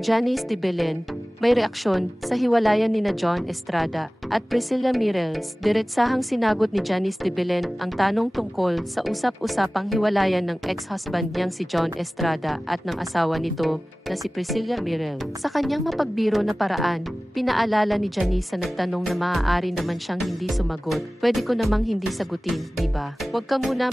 Janice de Belen, may reaksyon sa hiwalayan ni na John Estrada at Priscilla Mireles. Diretsahang sinagot ni Janice de Belen ang tanong tungkol sa usap-usapang hiwalayan ng ex-husband niyang si John Estrada at ng asawa nito na si Priscilla Mirel. Sa kanyang mapagbiro na paraan, pinaalala ni Janice sa nagtanong na maaari naman siyang hindi sumagot. Pwede ko namang hindi sagutin, di ba? Huwag ka muna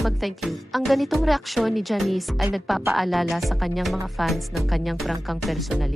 mag-thank you. Ang ganitong reaksyon ni Janice ay nagpapaalala sa kanyang mga fans ng kanyang prangkang personalidad.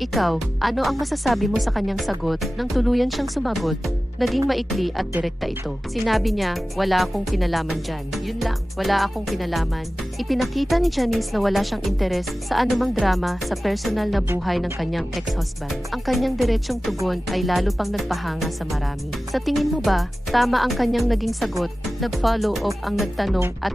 Ikaw, ano ang masasabi mo sa kanyang sagot nang tuluyan siyang sumagot? Naging maikli at direkta ito. Sinabi niya, wala akong kinalaman dyan. Yun lang, wala akong kinalaman. Ipinakita ni Janice na wala siyang interes sa anumang drama sa personal na buhay ng kanyang ex-husband. Ang kanyang diretsyong tugon ay lalo pang nagpahanga sa marami. Sa tingin mo ba, tama ang kanyang naging sagot? Nag-follow up ang nagtanong at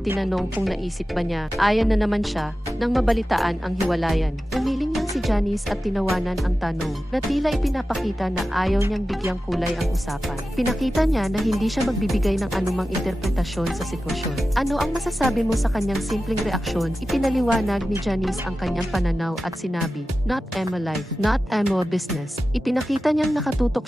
tinanong kung naisip ba niya, ayan na naman siya, nang mabalitaan ang hiwalayan. Umiling lang si Janice at tinawanan ang tanong na tila ipinapakita na ayaw niyang bigyang kulay ang usapan. Pinakita niya na hindi siya magbibigay ng anumang interpretasyon sa sitwasyon. Ano ang masasabi mo sa kanyang simpleng reaksyon? Ipinaliwanag ni Janice ang kanyang pananaw at sinabi, Not Emma life, not Emma business. Ipinakita niyang nakatutok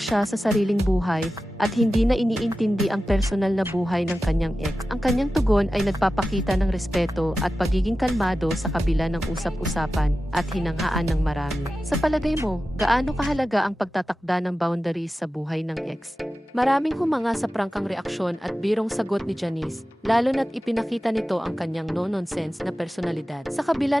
siya sa sariling buhay at hindi na iniintindi ang personal na buhay ng kanyang ex. Ang kanyang tugon ay nagpapakita ng respeto at pagiging kalmado sa kabila ng usap-usapan at hinanghaan ng marami. Sa palagay mo, gaano kahalaga ang pagtatakda ng boundaries sa buhay ng ex? Maraming humanga sa prangkang reaksyon at birong sagot ni Janice, lalo na't ipinakita nito ang kanyang no-nonsense na personalidad. Sa kabila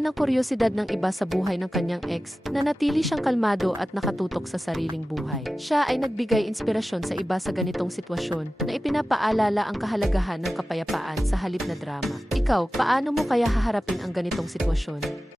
ng kuryosidad ng iba sa buhay ng kanyang ex, nanatili siyang kalmado at nakatutok sa sariling buhay. Siya ay nagbigay inspirasyon sa iba sa ganitong sitwasyon na ipinapaalala ang kahalagahan ng kapayapaan sa halip na drama. Ikaw, paano mo kaya haharapin ang ganitong sitwasyon?